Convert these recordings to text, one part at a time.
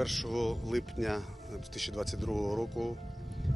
1 липня 2022 року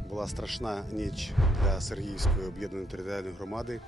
була страшна ніч для Сергіївської об'єднаної територіальної громади,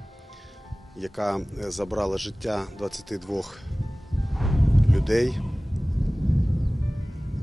яка забрала життя 22 людей.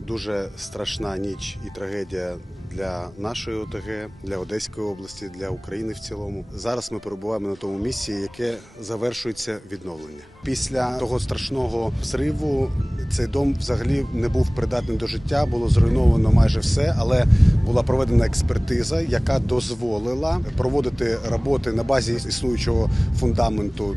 Дуже страшна ніч і трагедія для нашої ОТГ, для Одеської області, для України в цілому. Зараз ми перебуваємо на тому місці, яке завершується відновлення. Після того страшного зриву цей дом взагалі не був придатний до життя, було зруйновано майже все, але була проведена експертиза, яка дозволила проводити роботи на базі існуючого фундаменту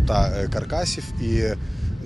та е, каркасів і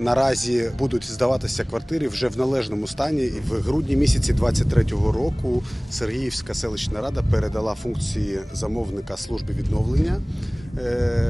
Наразі будуть здаватися квартири вже в належному стані. І в грудні місяці 23-го року Сергіївська селищна рада передала функції замовника служби відновлення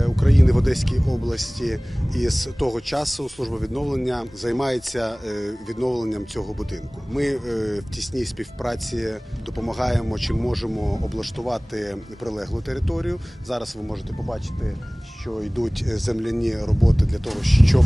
України в Одеській області. І з того часу служба відновлення займається е, відновленням цього будинку. Ми е, в тісній співпраці допомагаємо чи можемо облаштувати прилеглу територію. Зараз ви можете побачити, що йдуть е, земляні роботи для того, щоб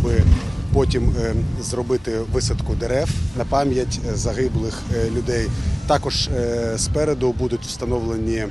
потім е, зробити висадку дерев на пам'ять е, загиблих е, людей. Також е, спереду будуть встановлені е,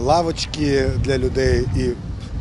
лавочки для людей і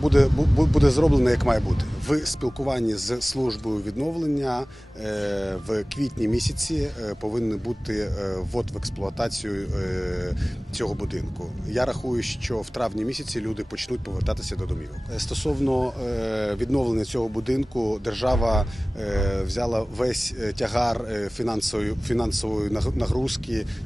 буде, бу- буде зроблено як має бути. В спілкуванні з службою відновлення е, в квітні місяці е, повинен бути е, ввод в експлуатацію е, цього будинку. Я рахую, що в травні місяці люди почнуть повертатися до домівок. Е, Стосовно е, відновлення цього будинку, держава е, взяла весь е, тягар е, фінансової фінансової наг- нагрузки,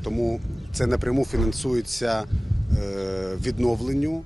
тому це напряму фінансується е, відновленню